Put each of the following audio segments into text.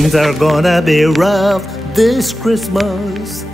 Things are gonna be rough this Christmas.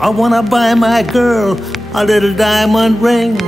I wanna buy my girl a little diamond ring.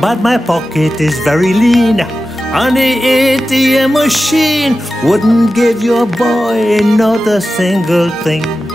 But my pocket is very lean. And the ATM machine wouldn't give your boy not a single thing.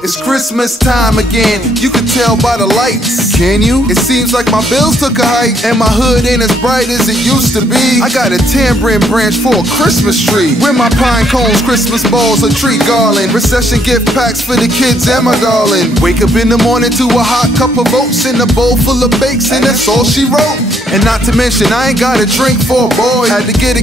It's Christmas time again, you can tell by the lights. Can you? It seems like my bills took a hike, and my hood ain't as bright as it used to be. I got a tambourine branch for a Christmas tree. With my pine cones, Christmas balls, a tree garland. Recession gift packs for the kids and my darling. Wake up in the morning to a hot cup of oats and a bowl full of bakes, and that's all she wrote. And not to mention, I ain't got a drink for a boy. Had to get a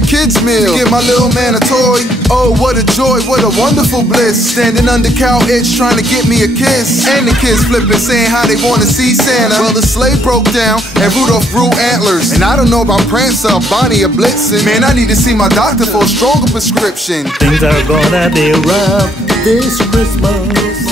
kid's meal, to give my little man a toy. Oh, what a joy, what a wonderful bliss. Standing under cow itch, trying to get me a kiss. And the kids flipping, saying how they wanna see Santa. Well, the sleigh broke down, and Rudolph grew antlers. And I don't know about Prancer, Bonnie, or Blitzen. Man, I need to see my doctor for a stronger prescription. Things are gonna be rough this Christmas.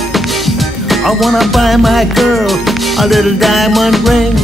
I wanna buy my girl a little diamond ring.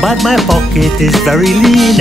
But my pocket is very lean.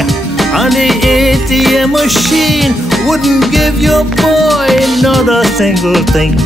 And the ATM machine wouldn't give your boy not a single thing.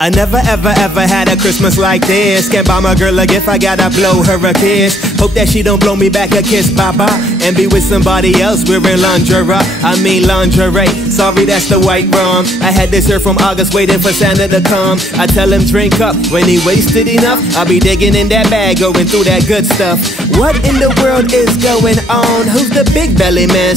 I never ever ever had a Christmas like this. Can't buy my girl a gift, I gotta blow her a kiss. Hope that she don't blow me back a kiss, baba. And be with somebody else wearing lingerie. I mean lingerie. Sorry, that's the white rum. I had this here from August, waiting for Santa to come. I tell him drink up. When he wasted enough, I'll be digging in that bag, going through that good stuff. What in the world is going on? Who's the big belly man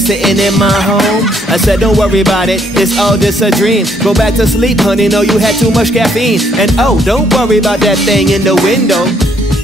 sitting in my home? I said, don't worry about it, it's all just a dream. Go back to sleep, honey, know you had too much caffeine. And oh, don't worry about that thing in the window.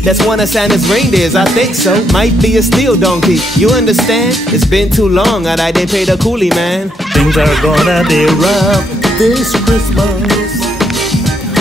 That's one of Santa's reindeers, I think so. Might be a steel donkey. You understand? It's been too long, and I didn't pay the coolie, man. Things are gonna be rough this Christmas.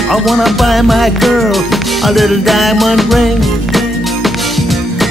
I wanna buy my girl a little diamond ring.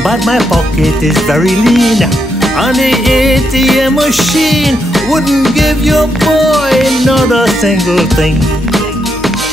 But my pocket is very lean. And the ATM machine wouldn't give your boy not a single thing.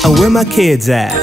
And where my kids at?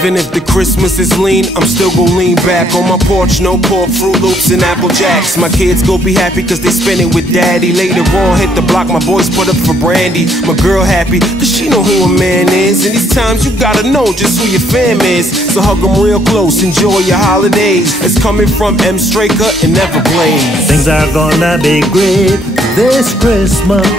Even if the Christmas is lean, I'm still gon' lean back on my porch. No pork, Fruit Loops, and Apple Jacks. My kids go be happy cause they spend it with daddy. Later on, hit the block, my boys put up for brandy. My girl happy cause she know who a man is. And these times you gotta know just who your fam is. So hug them real close, enjoy your holidays. It's coming from Emile Straker and Never Evablaze. Things are gonna be great this Christmas.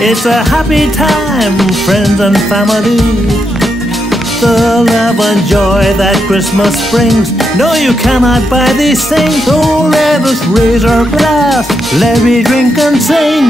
It's a happy time, friends and family. Love and joy that Christmas brings. No, you cannot buy these things. So let us raise our glass. Let me drink and sing.